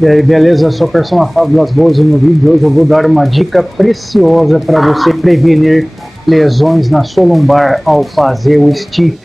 E aí, beleza? Sou a Persona Fábio das Boas e no vídeo de hoje eu vou dar uma dica preciosa para você prevenir lesões na sua lombar ao fazer o stiff.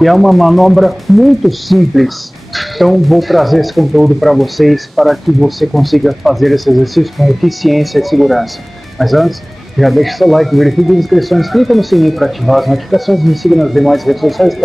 E é uma manobra muito simples, então vou trazer esse conteúdo para vocês para que você consiga fazer esse exercício com eficiência e segurança. Mas antes, já deixa seu like, verifique as inscrições, clica no sininho para ativar as notificações, me siga nas demais redes sociais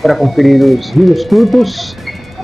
para conferir os vídeos curtos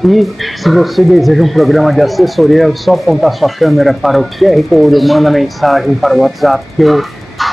e se você deseja um programa de assessoria, é só apontar sua câmera para o QR Code ou manda mensagem para o WhatsApp que eu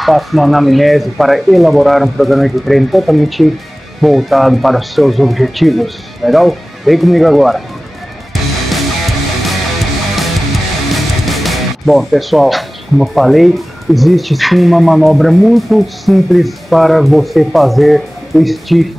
faço uma anamnese para elaborar um programa de treino totalmente voltado para os seus objetivos. Legal? Vem comigo agora. Bom, pessoal, como eu falei, existe sim uma manobra muito simples para você fazer o stiff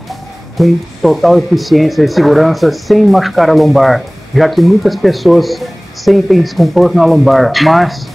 com total eficiência e segurança sem machucar a lombar, já que muitas pessoas sentem desconforto na lombar, mas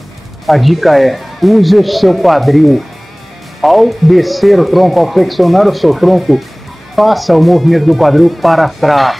a dica é use o seu quadril. Ao descer o tronco, ao flexionar o seu tronco, faça o movimento do quadril para trás.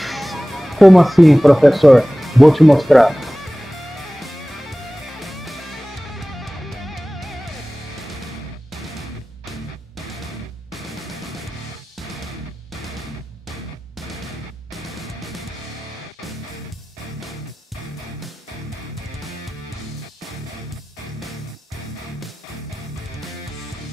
Como assim, professor? Vou te mostrar.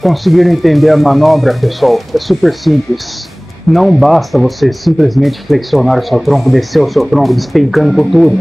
Conseguiram entender a manobra, pessoal? É super simples. Não basta você simplesmente flexionar o seu tronco, descer o seu tronco, despencando por tudo,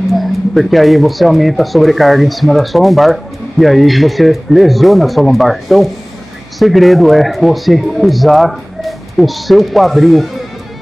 porque aí você aumenta a sobrecarga em cima da sua lombar e aí você lesiona a sua lombar. Então, o segredo é você usar o seu quadril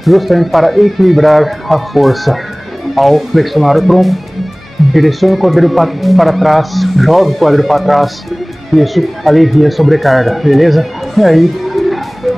justamente para equilibrar a força ao flexionar o tronco. Direcione o quadril para trás, joga o quadril para trás, isso alivia a sobrecarga, beleza? E aí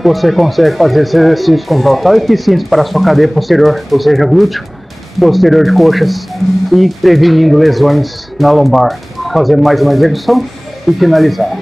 você consegue fazer esse exercício com total eficiência para a sua cadeia posterior, ou seja, glúteo, posterior de coxas e prevenindo lesões na lombar. Fazer mais uma execução e finalizar.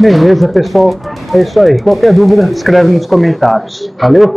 Beleza, pessoal? É isso aí. Qualquer dúvida, escreve nos comentários. Valeu?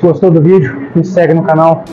Gostou do vídeo? Me segue no canal,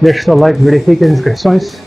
deixa seu like, verifique as inscrições.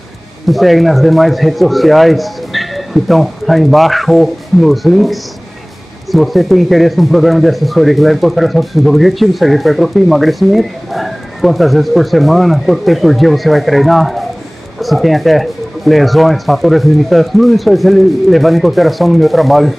Me segue nas demais redes sociais que estão aí embaixo nos links. Se você tem interesse num programa de assessoria que leve em consideração seus objetivos, seja hipertrofia, emagrecimento, quantas vezes por semana, quanto tempo por dia você vai treinar, se tem até lesões, fatores limitantes, tudo isso vai ser levado em consideração no meu trabalho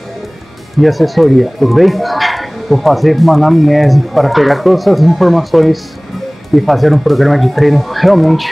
de assessoria, tudo bem? Vou fazer uma anamnese para pegar todas essas informações e fazer um programa de treino realmente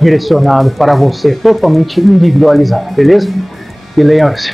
direcionado para você, totalmente individualizado, beleza? E lembre-se,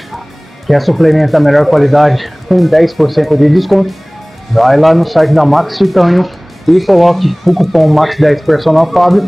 quer suplementar a melhor qualidade com 10% de desconto? Vai lá no site da Max Titânio e coloque o cupom MAX10 Personal Fábio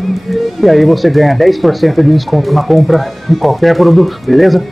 e aí você ganha 10% de desconto na compra de qualquer produto, beleza?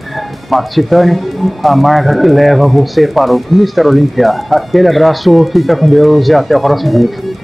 Max Titânio, a marca que leva você para o Mr. Olympia. Aquele abraço, fica com Deus e até o próximo vídeo.